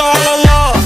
كده على الله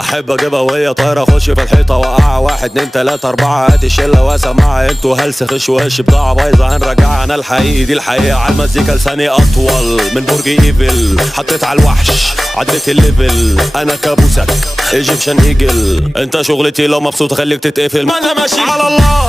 أحب أجيبها وهي طايرة أخش في الحيطة وقع واحد اتنين تلاتة أربعة هات الشلة واسمعها. أنتوا هلس خش وش بضاعة بايظة. هنرجعها أنا الحقيقي دي الحقيقة. على المزيكا لساني أطول. من برج إيفل حطيت على الوحش عديت ال level. أنا كابوسك Egyptian eagle أنت شغلتي لو مبسوط اخليك تتقفل. ما أنا ماشي. على الله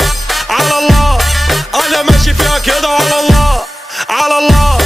على الله. أنا ماشي فيها كده على الله. على الله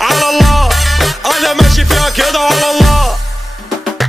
على الله. أنا ماشي فيها كده على الله.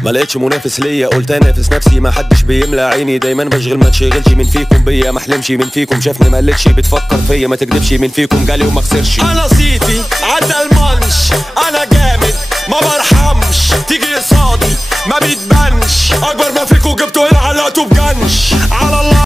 ما لقيتش منافس ليا قلت أنافس نفسي. ما حدش بيملى عيني. دايما بشغل ما تشغلش من فيكم بيا. ما احلمش من فيكم. شافني ما قلتش بتفكر فيا. ما تكدبش من فيكم. جالي وما خسرش. أنا صيتي عدى المانش أنا جامد ما برحمش. تيجي قصادي ما بيتبانش أكبر ما فيكم جبتوا هنا علقتوا بجنش على